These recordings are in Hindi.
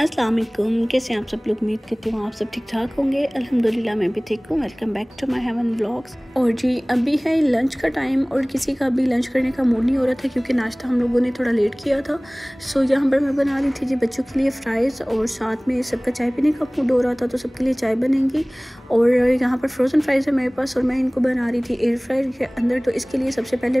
अस्सलाम वालेकुम कैसे आप सब लोग? उम्मीद करती हूँ आप सब ठीक ठाक होंगे। अल्हम्दुलिल्लाह, मैं भी ठीक हूँ। Welcome back to my heaven vlogs और जी, अभी है लंच का टाइम और किसी का अभी लंच करने का मूड नहीं हो रहा था क्योंकि नाश्ता हम लोगों ने थोड़ा लेट किया था। सो यहाँ पर मैं बना रही थी जी बच्चों के लिए फ़्राइज़ और साथ में सबका चाय पीने का मूड हो रहा था तो सबके लिए चाय बनेगी। और यहाँ पर फ्रोज़न फ्राइज़ है मेरे पास और मैं इनको बना रही थी एयर फ्रायर के अंदर। तो इसके लिए सबसे पहले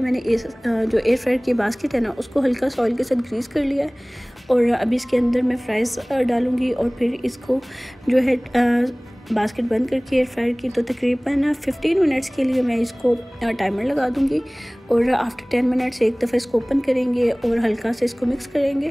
मैंने जो एयर फ्रायर की बास्केट है ना, उसको हल्का सा ऑयल के साथ ग्रीस कर लिया है। और अभी इसके अंदर मैं फ्राइज़ डालूँगी और फिर इसको जो है बास्केट बंद करके एयर फ्रायर की तो तकरीबन 15 मिनट्स के लिए मैं इसको टाइमर लगा दूँगी और आफ्टर 10 मिनट्स एक दफ़ा इसको ओपन करेंगे और हल्का से इसको मिक्स करेंगे,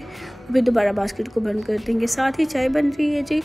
फिर दोबारा बास्केट को बंद कर देंगे। साथ ही चाय बन रही है जी।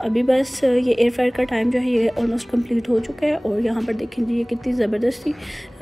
अभी बस ये एयर फ्रायर का टाइम जो है, ये ऑलमोस्ट कंप्लीट हो चुका है और यहाँ पर देखें जी ये कितनी ज़बरदस्ती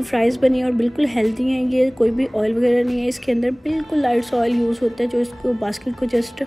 फ्राइज़ बनी है और बिल्कुल हेल्दी हैं। ये कोई भी ऑयल वगैरह नहीं है। इसके अंदर बिल्कुल लाइट ऑयल यूज़ होता है, जो इसको बास्केट को जस्ट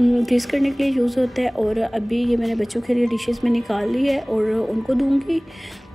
ग्रीस करने के लिए यूज़ होता है। और अभी ये मैंने बच्चों के लिए डिशेज़ में निकाल ली है और उनको दूँगी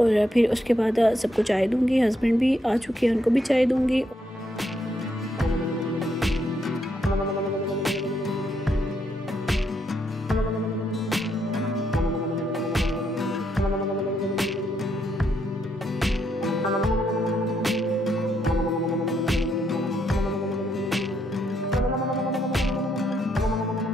और फिर उसके बाद सबको चाय दूँगी। हस्बैंड भी आ चुके हैं, उनको भी चाय दूँगी।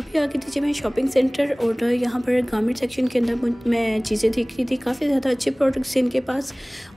Okay. आगे दीजिए मैं शॉपिंग सेंटर और यहाँ पर गारमेंट सेक्शन के अंदर मैं चीज़ें देख रही थी। काफ़ी ज़्यादा अच्छे प्रोडक्ट्स थे इनके पास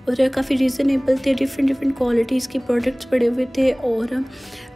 और काफ़ी रीज़नेबल थे डिफरेंट डिफरेंट क्वालिटीज़ के प्रोडक्ट्स पड़े हुए थे और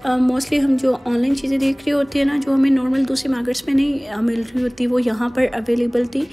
मोस्टली हम जो ऑनलाइन चीज़ें देख रही होती है ना, जो हमें नॉर्मल दूसरे मार्केट्स में नहीं मिल रही होती, वो यहाँ पर अवेलेबल थी।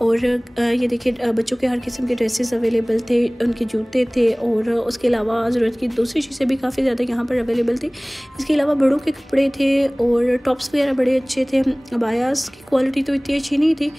और ये देखिए बच्चों के हर किस्म के ड्रेसेस अवेलेबल थे, उनके जूते थे और उसके अलावा ज़रूरत की दूसरी चीज़ें भी काफ़ी ज़्यादा यहाँ पर अवेलेबल थी। इसके अलावा बड़ों के कपड़े थे और टॉप्स वगैरह बड़े अच्छे थे। अबायास की क्वालिटी तो इतनी अच्छी नहीं थी।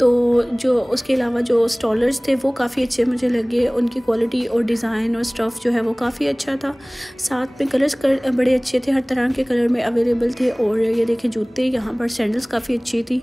तो जो उसके अलावा जो स्टॉलर्स थे, वो काफ़ी अच्छे मुझे लगे। उनकी क्वालिटी और डिज़ाइन और स्टफ़ जो है, वो काफ़ी अच्छा था। साथ में कलर्स कर बड़े अच्छे थे। हर तरह के कलर में अवेलेबल थे। और ये देखे, जूते, यहाँ पर सैंडल्स काफ़ी अच्छी थी।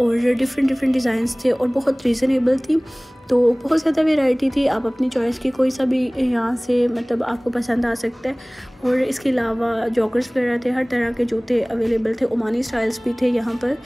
और डिफरेंट डिफरेंट डिज़ाइंस थे और बहुत रीज़नेबल थी। तो बहुत ज़्यादा वेराइटी थी। आप अपनी चॉइस की कोई सा भी यहाँ से मतलब आपको पसंद आ सकता है। और इसके अलावा जॉकर्स वगैरह थे, हर तरह के जूते अवेलेबल थे। ओमानी स्टाइल्स भी थे यहाँ पर।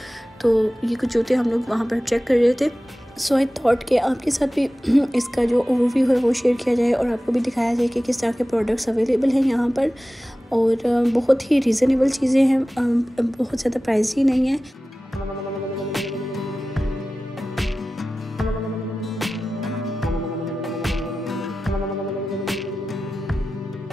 तो ये कुछ जूते हम लोग वहाँ पर चेक कर रहे थे। सो आई थॉट कि आपके साथ भी इसका जो ओवरव्यू है वो शेयर किया जाए और आपको भी दिखाया जाए कि किस तरह के प्रोडक्ट्स अवेलेबल हैं यहाँ पर। और बहुत ही रीज़नेबल चीज़ें हैं। बहुत ज़्यादा प्राइस ही नहीं है।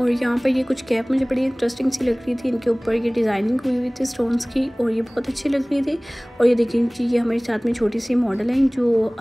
और यहाँ पर ये कुछ कैप मुझे बड़ी इंटरेस्टिंग सी लग रही थी। इनके ऊपर ये डिज़ाइनिंग हुई हुई थी स्टोन्स की और ये बहुत अच्छी लग रही थी। और ये देखिए कि ये हमारे साथ में छोटी सी मॉडल है जो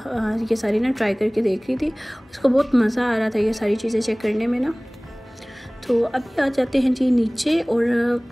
ये सारी ना ट्राई करके देख रही थी। उसको बहुत मज़ा आ रहा था ये सारी चीज़ें चेक करने में ना। तो अभी आ जाते हैं जी नीचे और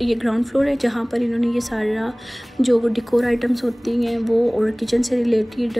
ये ग्राउंड फ्लोर है जहाँ पर इन्होंने ये सारा जो डिकोर आइटम्स होती हैं वो और किचन से रिलेटेड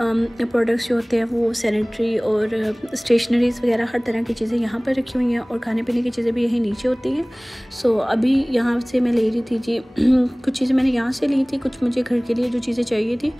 प्रोडक्ट्स जो होते हैं वो सैनिटरी और स्टेशनरीज़ वगैरह हर तरह की चीज़ें यहाँ पर रखी हुई हैं और खाने पीने की चीज़ें भी यहीं नीचे होती हैं। सो अभी यहाँ से मैं ले रही थी जी, कुछ चीज़ें मैंने यहाँ से ली थी, कुछ मुझे घर के लिए जो चीज़ें चाहिए थी।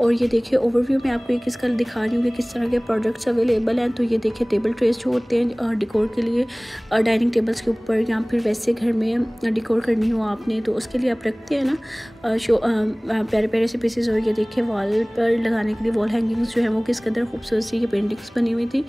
और ये देखिए ओवरव्यू में आपको एक इसका दिखा रही हूँ कि किस तरह के प्रोडक्ट्स अवेलेबल हैं। तो ये देखिए टेबल ट्रेस जो होते हैं डिकोर के लिए डाइनिंग टेबल्स के ऊपर या फिर वैसे घर में डिकोर करनी हो आपने तो उसके लिए आप रखते हैं ना शो प्यारे प्यारे से पीसेस और ये देखिए वॉल पर लगाने के लिए वॉल हैंगिंग्स जो है वो किस कदर खूबसूरत सी ये पेंटिंग्स बनी हुई थी।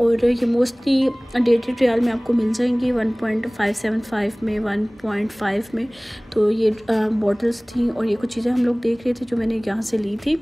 और ये मोस्टली डेटेड रियाल में आपको मिल जाएँगी 1.575 में 1.5 में। तो ये बॉटल्स थी और ये कुछ चीज़ें हम लोग देख रहे थे जो मैंने यहाँ से ली थी।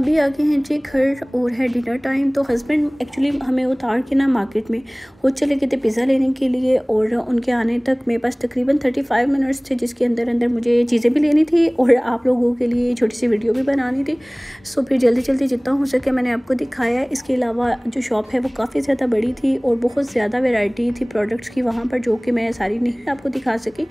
अभी आगे हैं जी, घर और है डिनर टाइम तो हस्बैंड एक्चुअली हमें उतार के ना मार्केट में वो चले गए थे पिज़्ज़ा लेने के लिए और उनके आने तक मेरे पास तकरीबन थर्टी फाइव मिनट्स थे जिसके अंदर अंदर मुझे चीज़ें भी लेनी थी और आप लोगों के लिए छोटी सी वीडियो भी बनानी थी। सो फिर जल्दी जल्दी जितना हो सके मैंने आपको दिखाया। इसके अलावा जो शॉप है वो काफ़ी ज़्यादा बड़ी थी और बहुत ज़्यादा वेराइटी थी प्रोडक्ट्स की वहाँ पर जो कि मैं सारी नहीं आपको दिखा सकी।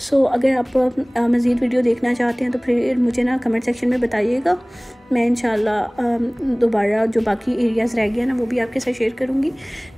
सो अगर आप मज़ीद वीडियो देखना चाहते हैं तो फिर मुझे ना कमेंट सेक्शन में बताइएगा। मैं इन दोबारा जो बाकी एरियाज़ रह गया ना, वो भी आपके साथ शेयर करूँगी।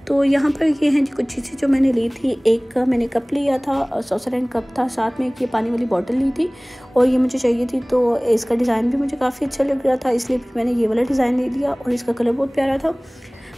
तो यहाँ पर ये हैं जी कुछ चीज़ें जो मैंने ली थी। एक, मैंने कप लिया था सॉसर एंड कप था, साथ में एक ये पानी वाली बॉटल ली थी और ये मुझे चाहिए थी तो इसका डिज़ाइन भी मुझे काफ़ी अच्छा लग रहा था, इसलिए मैंने ये वाला डिज़ाइन ले लिया और इसका कलर बहुत प्यारा था।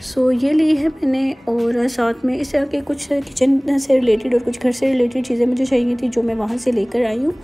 सो ये ली है मैंने और साथ में इस तरह के कुछ किचन से रिलेटेड और कुछ घर से रिलेटेड चीज़ें मुझे चाहिए थी, जो मैं वहाँ से लेकर आई हूँ।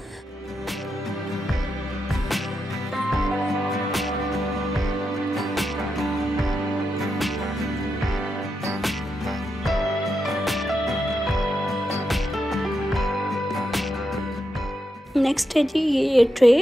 नेक्स्ट है जी ये ट्रे।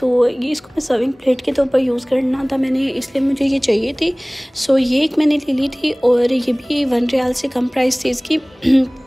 तो ये इसको मैं सर्विंग प्लेट के तौर पर यूज़ करना था मैंने, इसलिए मुझे ये चाहिए थी। सो ये एक मैंने ले ली थी और ये भी वन रियाल से कम प्राइस थी इसकी।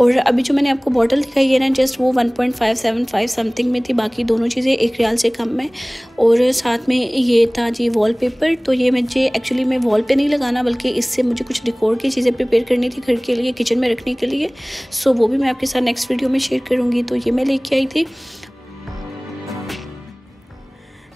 और अभी जो मैंने आपको बॉटल दिखाई है ना जस्ट वो 1.575 समथिंग में थी, बाकी दोनों चीज़ें एक रियाल से कम में और साथ में ये था जी वॉलपेपर तो ये मुझे एक्चुअली मैं वॉल पे नहीं लगाना, बल्कि इससे मुझे कुछ डिकोर की चीज़ें प्रिपेयर करनी थी घर के लिए किचन में रखने के लिए। सो वो भी मैं आपके साथ नेक्स्ट वीडियो में शेयर करूँगी तो ये मैं लेके आई थी।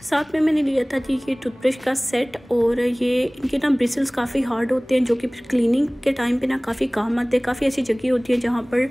साथ में मैंने लिया था जी ये टूथब्रश का सेट और ये इनके ना ब्रिसल्स काफ़ी हार्ड होते हैं, जो कि क्लीनिंग के टाइम पे ना काफ़ी काम आते हैं। काफ़ी ऐसी जगह होती है जहाँ पर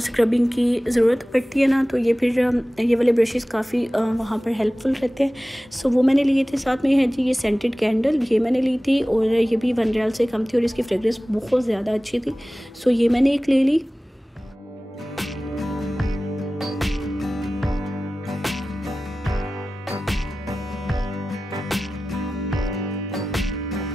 स्क्रबिंग की ज़रूरत पड़ती है ना तो ये फिर ये वाले ब्रशेस काफ़ी वहाँ पर हेल्पफुल रहते हैं। सो वो मैंने लिए थे, साथ में है जी ये सेंटेड कैंडल ये मैंने ली थी और ये भी वन रियाल से कम थी और इसकी फ्रेगरेंस बहुत ज़्यादा अच्छी थी। सो ये मैंने एक ले ली।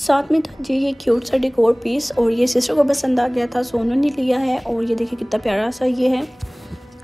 साथ में था जी ये क्यूट सा डेकोर पीस और ये सिस्टर को पसंद आ गया था सोनू ने लिया है और ये देखिए कितना प्यारा सा ये है।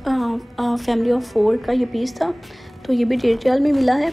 आ, आ, फैमिली ऑफ़ फोर का ये पीस था तो ये भी डेढ़ में मिला है।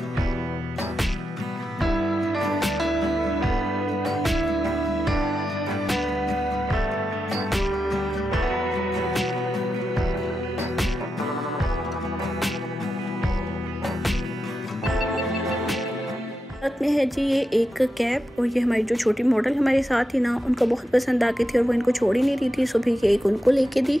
है जी, ये एक कैप और ये हमारी जो छोटी मॉडल हमारे साथ ही ना, उनको बहुत पसंद आ गई थी और वो इनको छोड़ ही नहीं रही थी सुबह ये एक उनको लेके दी।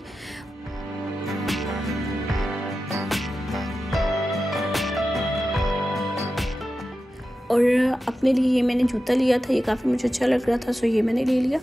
और अपने लिए ये मैंने जूता लिया था, ये काफ़ी मुझे अच्छा लग रहा था, सो ये मैंने ले लिया।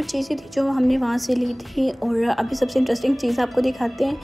कुछ चीज़ें थी जो हमने वहाँ से ली थी और अभी सबसे इंटरेस्टिंग चीज़ आपको दिखाते हैं,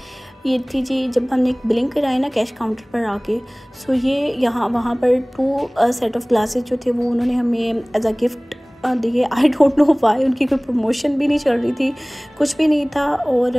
ये थी जी जब हमने एक बिलिंग कराया ना कैश काउंटर पर आके सो ये यहाँ, वहाँ पर टू सेट ऑफ़ ग्लासेस जो थे वो उन्होंने हमें एज अ गिफ्ट दिए आई डोंट नो वाई उनकी कोई प्रमोशन भी नहीं चल रही थी, कुछ भी नहीं था और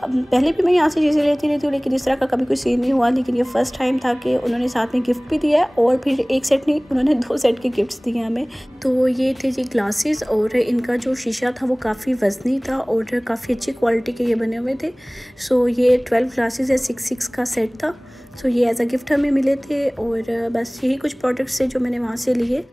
पहले भी मैं यहाँ से चीज़ें लेती रहती हूँ, लेकिन इस तरह का कभी कोई सीन नहीं हुआ, लेकिन ये फ़र्स्ट टाइम था कि उन्होंने साथ में गिफ्ट भी दिया और फिर एक सेट नहीं, उन्होंने दो सेट के गिफ्ट्स दिए हमें। तो ये थे जी ग्लासेस और इनका जो शीशा था वो काफ़ी वजनी था और काफ़ी अच्छी क्वालिटी के ये बने हुए थे। सो ये ट्वेल्व ग्लासेस है सिक्स सिक्स का सेट था। सो ये एज अ गिफ्ट हमें मिले थे और बस यही कुछ प्रोडक्ट्स थे जो मैंने वहाँ से लिए।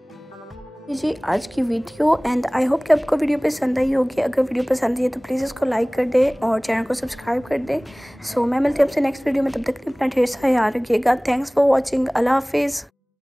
जी आज की वीडियो एंड आई होप कि आपको वीडियो पसंद आई होगी। अगर वीडियो पसंद आई है तो प्लीज़ इसको लाइक कर दें और चैनल को सब्सक्राइब कर दें। सो so, मैं मिलती हूँ आपसे नेक्स्ट वीडियो में तब तक अपना ढेर सा याद रखिएगा। थैंक्स फॉर वॉचिंग अल्लाह हाफिज़।